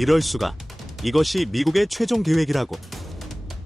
이럴 수가. 이것이 미국의 최종 계획이라고.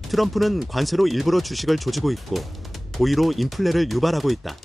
트럼프는 관세로 일부러 주식을 조지고 있고 고의로 인플레를 유발하고 있다.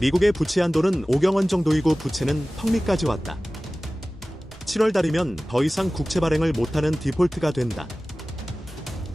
미국의 부채 한도는 5경 원 정도이고 부채는 턱 밑까지 왔다. 7월 달이면 더 이상 국채 발행을 못하는 디폴트가 된다.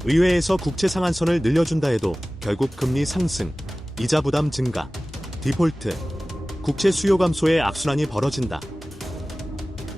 의회에서 국채 상한선을 늘려준다 해도 결국 금리 상승, 이자 부담 증가, 디폴트, 국채 수요 감소의 악순환이 벌어진다.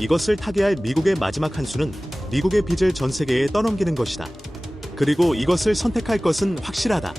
이것을 타개할 미국의 마지막 한 수는 미국의 빚을 전 세계에 떠넘기는 것이다. 그리고 이것을 선택할 것은 확실하다.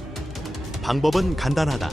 방법은 간단하다.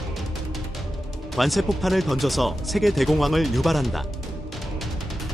관세 폭탄을 던져서 세계 대공황을 유발한다.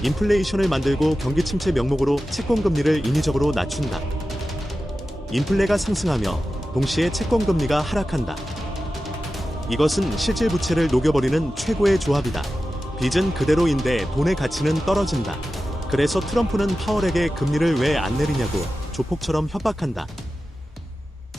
인플레이션을 만들고 경기 침체 명목으로 채권 금리를 인위적으로 낮춘다. 인플레가 상승하며 동시에 채권 금리가 하락한다. 이것은 실질 부채를 녹여버리는 최고의 조합이다. 빚은 그대로인데 돈의 가치는 떨어진다. 그래서 트럼프는 파월에게 금리를 왜 안 내리냐고 조폭처럼 협박한다.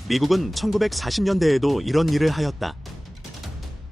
미국은 1940년대에도 이런 일을 하였다.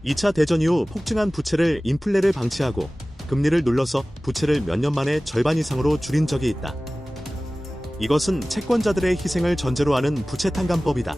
2차 대전 이후 폭증한 부채를 인플레를 방치하고 금리를 눌러서 부채를 몇 년 만에 절반 이상으로 줄인 적이 있다. 이것은 채권자들의 희생을 전제로 하는 부채 탕감법이다.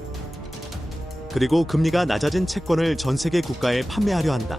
그리고 금리가 낮아진 채권을 전 세계 국가에 판매하려 한다.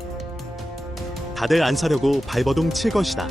다들 안 사려고 발버둥 칠 것이다.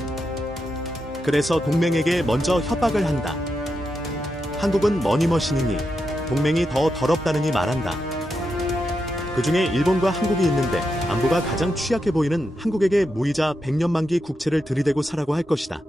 그래서 동맹에게 먼저 협박을 한다. 한국은 머니머신이니 동맹이 더 더럽다느니 말한다. 그 중에 일본과 한국이 있는데 안보가 가장 취약해 보이는 한국에게 무이자 100년 만기 국채를 들이대고 사라고 할 것이다.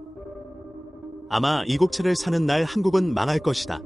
아마 이 국채를 사는 날 한국은 망할 것이다.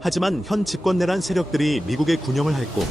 하지만 현 집권 내란 세력들이 미국의 군용을 핥고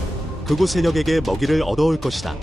극우 세력에게 먹이를 얻어올 것이다.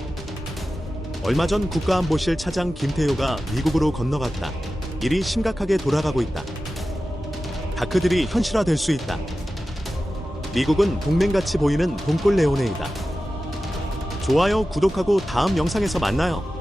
얼마 전 국가안보실 차장 김태효가 미국으로 건너갔다. 일이 심각하게 돌아가고 있다. 다크들이 현실화될 수 있다. 미국은 동맹같이 보이는 동골 레오네이다. 좋아요, 구독하고 다음 영상에서 만나요.